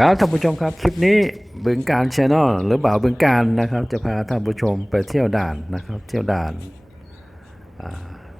ครับท่านผู้ชมครับคลิปนี้บึงการช n แนลหรือบ่าวบึงการนะครับ จะพาท่านผู้ชมไปเที่ยวด่านนะครับ เที่ยวด่าน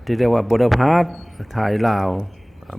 ที่เรียกว่าบดพาร์ทไทยลาว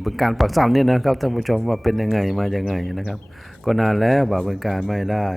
บึงการปักสันนี่นะครับท่านผู้ชมว่าเป็นยังไงมายังไงนะครับ ก็นานแล้วบ่าวบึงการไม่ได้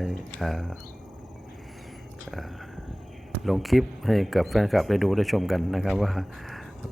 ลงคลิปให้กับแฟนคลับได้ดูได้ชมกันนะครับ ว่า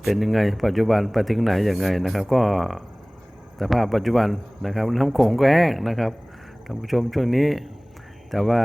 เป็นยังไงปัจจุบันไปถึงไหนอย่างไงนะครับ ก็สภาพปัจจุบันนะครับน้ำโขงก็แห้งนะครับ ท่านผู้ชมช่วงนี้ แต่ว่า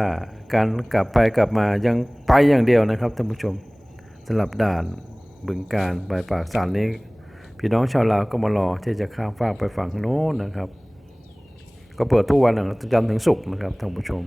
การกลับไปกลับมายังไปอย่างเดียวนะครับท่านผู้ชมสลับด่านบึงการไปปากสานนี้ พี่น้องชาวลาวก็มารอที่จะข้ามฟากไปฝั่งโน้นนะครับ ก็เปิดทุกวันจันทร์ถึงศุกร์นะครับท่านผู้ชม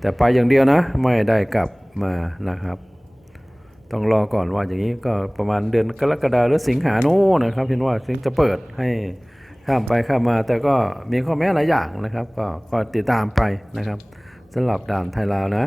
แต่ไปอย่างเดียวนะไม่ได้กลับมานะครับ ต้องรอก่อนว่าอย่างนี้ก็ประมาณเดือนกรกฎาหรือสิงหาโน่นนะครับเห็นว่าถึงจะเปิดให้ ข้ามไปข้ามมาแต่ก็มีข้อแม้หลายอย่างนะครับ ก็ก็ติดตามไปนะครับสำหรับด่านไทยลาวนะ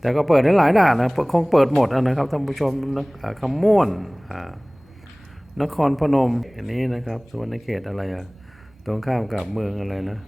แต่ก็เปิดได้หลายด่านนะคงเปิดหมดนะครับท่านผู้ชมนะอ่าคำม่วนนครพนมอันนี้นะครับส่วนในเขตอะไรอะตรงข้ามกับเมืองอะไรนะ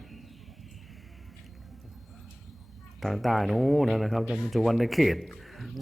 ทางใต้นู้นนะครับสุวรรณเขต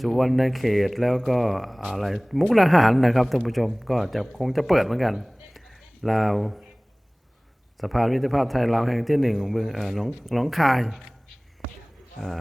สุวรรณเขตแล้วก็อะไรมุกดาหารนะครับท่านผู้ชมก็จะคงจะเปิดเหมือนกัน ลาวสะพานมิตรภาพไทยลาวแห่งที่หนึ่งของเมืองหนองหนองคาย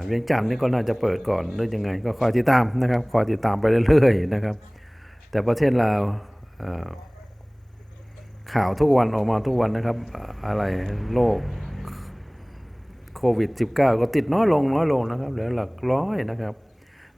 เวียงจันทร์นี่ก็น่าจะเปิดก่อนหรือยังไง ก็คอยติดตามนะครับคอยติดตามไปเรื่อยๆนะครับ แต่ประเทศลาวข่าวทุกวันออกมาทุกวันนะครับอ่าอะไรโรคโควิด -19 ก็ติดน้อยลงน้อยลงนะครับเหลือหลักร้อยนะครับ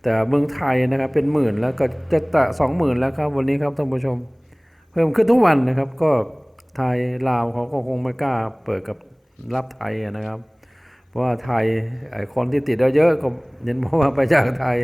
แต่เมืองไทยนะครับเป็นหมื่นแล้วก็จะแตะสองหมื่นแล้วครับวันนี้ครับท่านผู้ชม เพิ่มขึ้นทุกวันนะครับ ก็ไทยลาวเขาก็คงไม่กล้าเปิดกับรับไทยนะครับ เพราะว่าไทยไอ้คนที่ติดเยอะก็เน้นบอกว่าไปจากไทย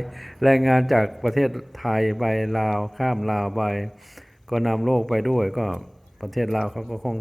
แรงงานจากประเทศไทยไปลาวข้ามลาวไปก็นำโรคไปด้วยก็ประเทศลาวเขาก็คง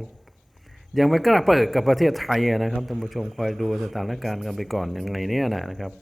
ยังไม่กล้าเปิดกับประเทศไทยนะครับท่านผู้ชมคอยดูสถานการณ์กันไปก่อนยังไงเนี่ยนะครับ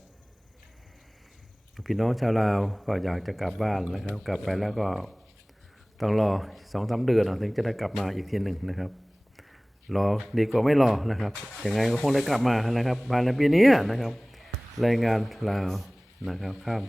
พี่น้องชาวลาวก็อยากจะกลับบ้านนะครับ กลับไปแล้วก็ ต้องรอสองสาเดือนถึงจะได้กลับมาอีกทีหนึ่งนะครับ รอดีกว่าไม่รอนะครับยังไงก็คงได้กลับมานะครับภายในปีนี้นะครับ รายงานลาวนะครับ ข้าม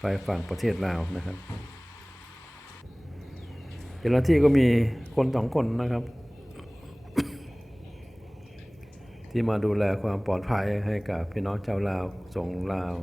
ไปฝั่งประเทศลาวนะครับเจ้าหน้าที่ก็มีคนสองคนนะครับ ที่มาดูแลความปลอดภัยให้กับพี่น้องชาวลาวส่งลาว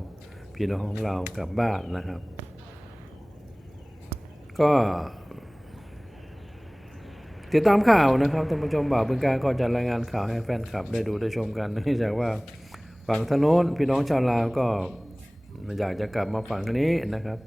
พี่น้องของเรากลับบ้านนะครับ ก็ ติดตามข่าวนะครับท่านผู้ชมบ่าวบึงการก็จะรายงานข่าวให้แฟนคลับ ได้ดูได้ชมกันเนื่องจากว่าฝั่งถนนพี่น้องชาวลาวก็อยากจะกลับมาฝั่งนี้นะครับ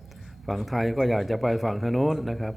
ฝั่งไทยก็อยากจะไปฝั่งถนนนะครับ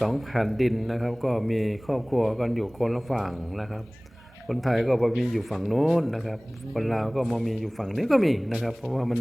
สองแผ่นดินนะครับ ก็มีครอบครัวกันอยู่คนละฝั่งนะครับ คนไทยก็มามีอยู่ฝั่งโน้นนะครับ คนลาวก็มามีอยู่ฝั่งนี้ก็มีนะครับ เพราะว่ามัน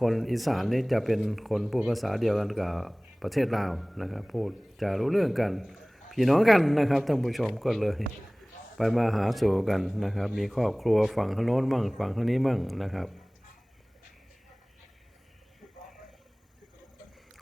คนอีสานนี่จะเป็นคนพูดภาษาเดียวกันกับ ประเทศลาวนะครับ พูดจะรู้เรื่องกัน พี่น้องกันนะครับท่านผู้ชมก็เลย ไปมาหาสู่กันนะครับ มีครอบครัวฝั่งโน้นมั่งฝั่งทางนี้มั่งนะครับ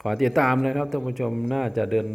ขอติดตามนะครับท่านผู้ชมน่าจะเดิน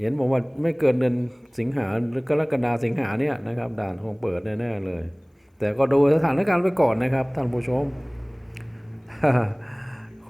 เห็นบอกว่าไม่เกินเดือนสิงหาหรือกรกฎาสิงหาเนี่ยนะครับด่านคงเปิดแน่ๆเลย แต่ก็ดูสถานการณ์ไปก่อนนะครับท่านผู้ชม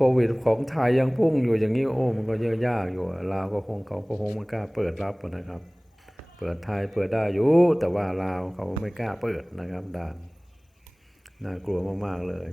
ควิดของไทยยังพุ่งอยู่อย่างนี้โอ้มันก็เยอะยากอยู่ลาวก็คงเขาก็คงไม่กล้าเปิดรับนะครับ เปิดไทยเปิดได้อยู่แต่ว่าลาวเขาไม่กล้าเปิดนะครับด่านน่ากลัวมากๆเลย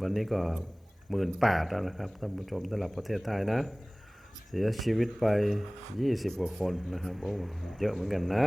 วันนี้ก็หมื่นแปดแล้วนะครับท่านผู้ชมสำหรับประเทศไทยนะ เสียชีวิตไป 20 กว่าคนนะครับโอ้เยอะเหมือนกันนะ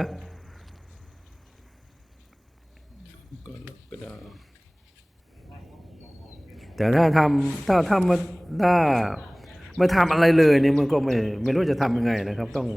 ก็กระดา แต่ถ้าทำถ้าถ้ามาถ้าไม่ทำอะไรเลยเนี่ยมันก็ไม่ไม่รู้จะทำยังไงนะครับ ต้อง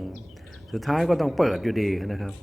สุดท้ายก็ต้องเปิดอยู่ดีนะครับ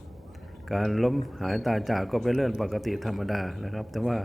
การล้มหายตายจากก็เป็นเรื่องปกติธรรมดานะครับ แต่ว่า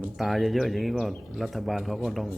มันตายเยอะๆอย่างนี้ก็รัฐบาลเขาก็ต้อง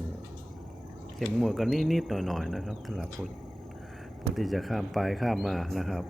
เข้มงวดกันนิดๆหน่อยๆนะครับสำหรับผู้ผู้ที่จะข้ามไปข้ามมานะครับ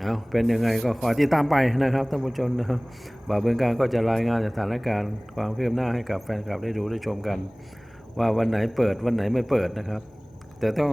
เอาเป็นยังไงก็ขอติดตามไปนะครับท่านผู้ชมนะครับบ่าวเบืองการก็จะรายงานสถานการณ์ความคืบหน้าให้กับแฟนคลับได้ดูได้ชมกัน ว่าวันไหนเปิดวันไหนไม่เปิดนะครับ แต่ต้อง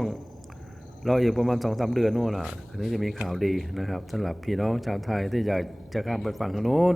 รออีกประมาณสองสามเดือนโน่นล่ะถึงจะมีข่าวดีนะครับสำหรับพี่น้องชาวไทยที่อยากจะข้ามไปฝั่งโน้น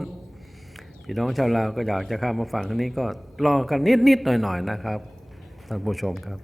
พี่น้องชาวลาวก็อยากจะข้ามมาฝั่งทางนี้ก็รอกันนิดนิดๆหน่อยหน่อยๆนะครับท่านผู้ชมครับ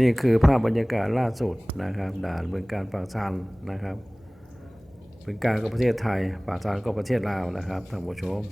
นี่คือภาพบรรยากาศล่าสุดนะครับ ด่านเมืองการปากซานนะครับเป็นการก็ประเทศไทย ปากซานก็ประเทศลาวนะครับท่านผู้ชม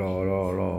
รอรอรอ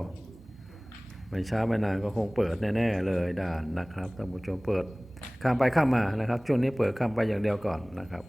ไม่ช้าไม่นานก็คงเปิดแน่ๆเลยด่านนะครับท่านผู้ชมเปิดข้ามไปข้ามมานะครับ ช่วงนี้เปิดข้ามไปอย่างเดียวก่อนนะครับ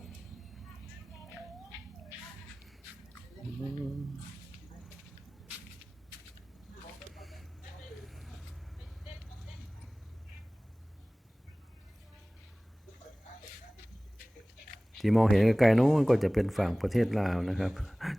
ที่มองเห็นไกลๆนู้นก็จะเป็นฝั่งประเทศลาวนะครับ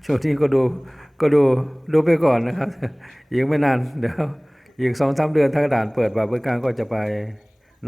ช่วงนี้ก็ดูก็ดูดูไปก่อนนะครับอีกไม่นานเดี๋ยวอีกสองสามเดือนถ้าด่านเปิดบาเบิกการก็จะไป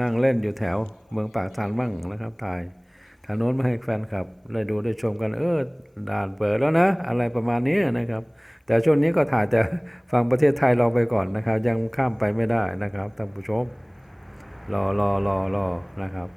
นั่งเล่นอยู่แถวเมืองปากซานบ้างนะครับถ่ายทางโน้นมาให้แฟนคลับได้ดูได้ชมกันเออด่านเปิดแล้วนะ อะไรประมาณนี้นะครับ แต่ช่วงนี้ก็ถ่ายแต่ฝั่งประเทศไทยเราไปก่อนนะครับ ยังข้ามไปไม่ได้นะครับท่านผู้ชมรอรอรอรอนะครับ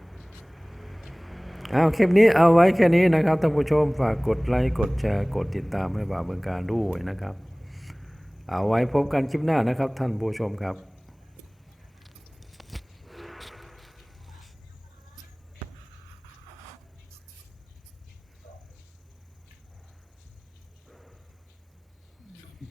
เอาคลิปนี้เอาไว้แค่นี้นะครับท่านผู้ชมฝากกดไลค์กดแชร์กดติดตามให้บ่าวเมืองการด้วยนะครับ เอาไว้พบกันคลิปหน้านะครับ ท่านผู้ชมครับ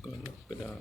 กรกฎา